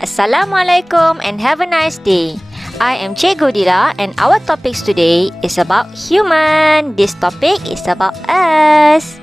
Assalamualaikum and have a nice day. I am Cikgu Dila and our topics today is about human. This topic is about us.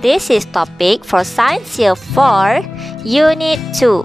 This is topic for Science Year 4, Unit 2.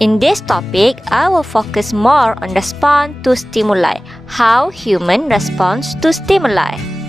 In this topic, I will focus more on response to stimuli, how human responds to stimuli.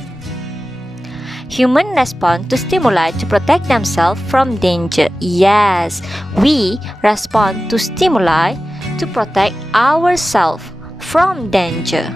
Human respond to stimuli to protect themselves from danger. Yes, we respond to stimuli to protect ourselves from danger.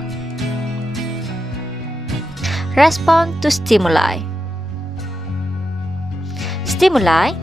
Respond to stimuli. Stimuli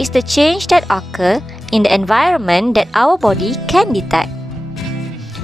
is the change that occur in the environment that our body can detect.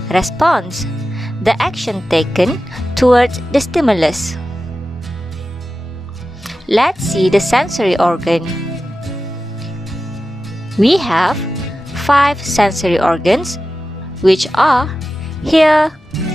Response the action taken towards the stimulus. Let's see the sensory organ. We have five sensory organs, which are hear,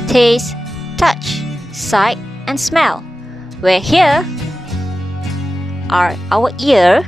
taste, touch, sight, and smell. Where here are our ear,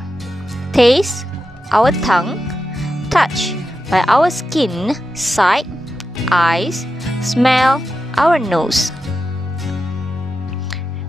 taste, our tongue, touch by our skin, sight, eyes, smell, our nose.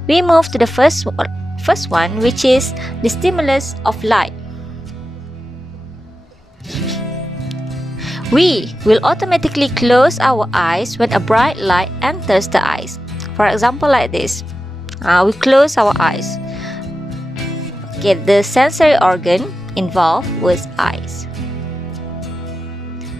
We move to the first first one, which is the stimulus of light. We will automatically close our eyes when a bright light enters the eyes. For example, like this. Uh, we close our eyes. Okay, the sensory organ involved with eyes.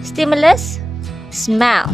Stimulus, smell.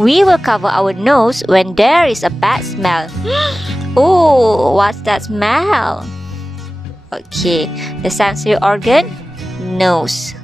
We will cover our nose when there is a bad smell. Oh, what's that smell? Okay, the sensory organ, nose.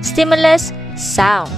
Stimulus, sound.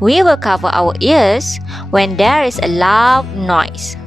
We will cover our ears when there is a loud noise.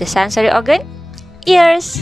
The sensory organ, ears.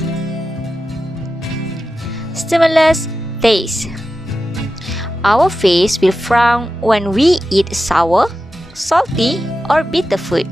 Stimulus, taste. Our face will frown when we eat sour, salty, or bitter food.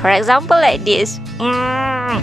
For example, like this. Mm.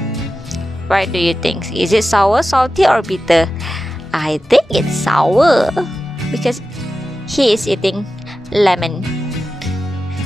What do you think? Is it sour, salty, or bitter? I think it's sour because he is eating lemon.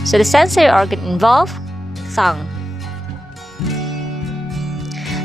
So the sensory organ involved tongue.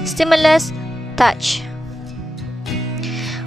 Stimulus touch.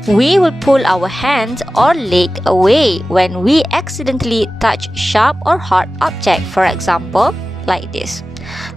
We will pull our hand or leg away when we accidentally touch sharp or hard object. For example, like this.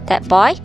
That boy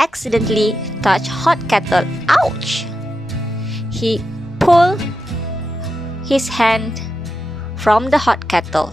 accidentally touched hot kettle. Ouch! He pulled his hand from the hot kettle.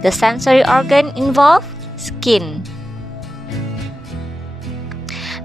The sensory organ involved skin.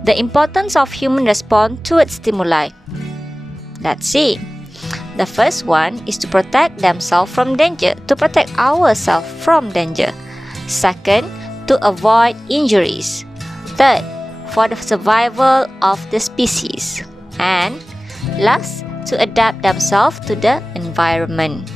The importance of human response to its stimuli. Let's see. The first one is to protect themselves from danger, to protect ourselves from danger. Second, to avoid injuries. Third, for the survival of the species. And last, to adapt themselves to the environment.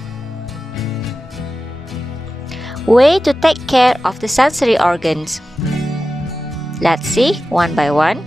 Way to take care of the sensory organs. Let's see one by one.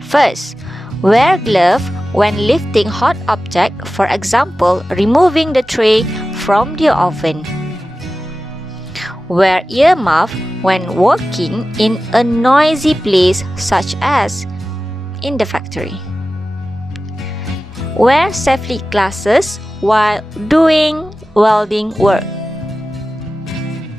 First, wear glove when lifting hot object, for example, removing the tray from the oven. Wear earmuff when working in a noisy place such as in the factory. Wear safety glasses while doing welding work.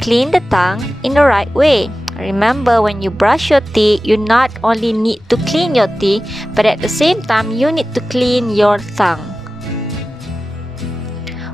Clean the tongue in the right way. Remember, when you brush your teeth, you not only need to clean your teeth, but at the same time, you need to clean your tongue.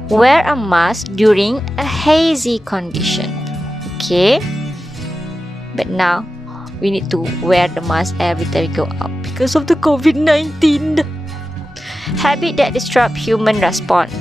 Wear a mask during a hazy condition. Okay? But now, we need to wear the mask every time we go out because of the COVID 19. Habit that disrupt human response.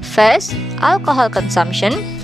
First, alcohol consumption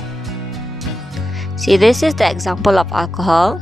See, this is the example of alcohol.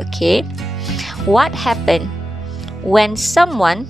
Okay. What happened when someone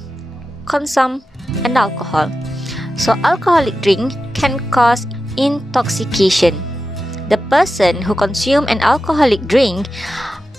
consume an alcohol? So, alcoholic drink can cause intoxication. The person who consume an alcoholic drink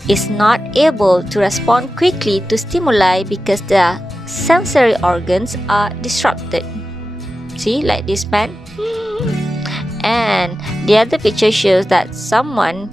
is not able to respond quickly to stimuli because the sensory organs are disrupted. See, like this man. And the other picture shows that someone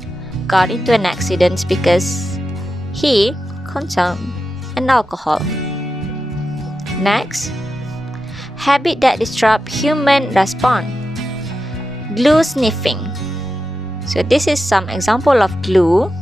got into an accident because he consumed an alcohol. Next, habit that disrupt human response. Glue sniffing. So this is some example of glue.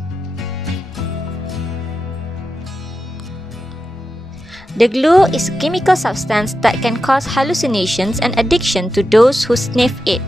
The glue is a chemical substance that can cause hallucinations and addiction to those who sniff it.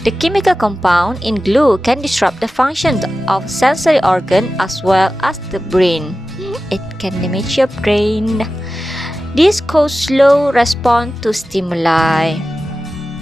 The chemical compound in glue can disrupt the functions of sensory organ as well as the brain. It can damage your brain. This causes slow response to stimuli.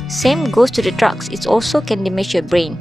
Same goes to the drugs. It also can damage your brain.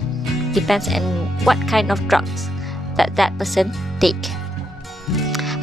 Depends on what kind of drugs that that person take.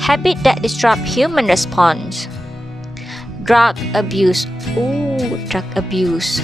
Habit that disrupt human response. Drug abuse. Ooh, drug abuse.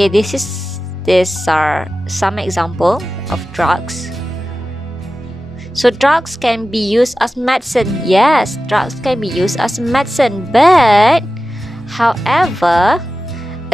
Okay, this is these are some example of drugs so drugs can be used as medicine. Yes, drugs can be used as medicine, but however,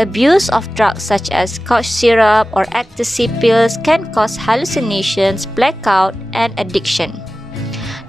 abuse of drugs such as cough syrup or ecstasy pills can cause hallucinations, blackout, and addiction.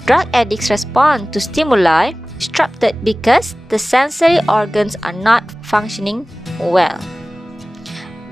Drug addicts respond to stimuli disrupted because the sensory organs are not functioning well.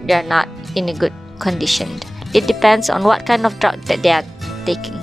They are not in a good condition. It depends on what kind of drug that they are taking.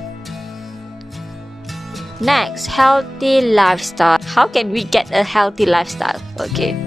Next, healthy lifestyle. How can we get a healthy lifestyle? Okay.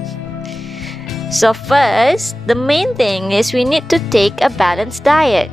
So first, the main thing is we need to take a balanced diet.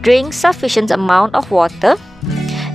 Drink sufficient amount of water,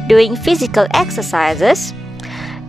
doing physical exercises,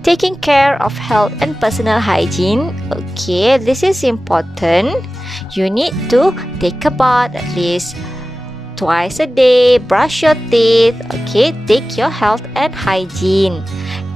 taking care of health and personal hygiene. Okay, this is important. You need to take a bath at least twice a day, brush your teeth, okay, take your health and hygiene.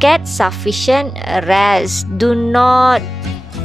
Get sufficient rest. Do not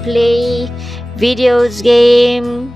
play videos game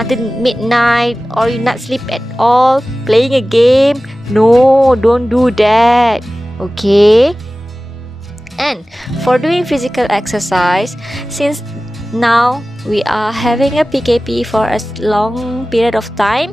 until midnight or you not sleep at all playing a game. No, don't do that. Okay? And for doing physical exercise, since now we are having a PKP for a long period of time,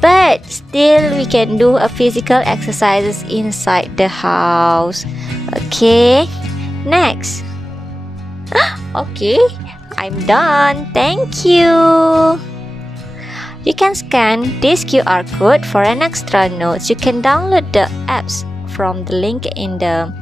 but still we can do a physical exercises inside the house. Okay next. Okay i'm done. Thank you. You can scan this QR code for an extra notes. You can download the apps from the link in the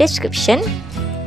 description.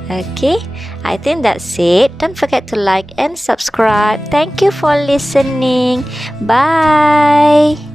Okay, I think that's it. Don't forget to like and subscribe. Thank you for listening. Bye.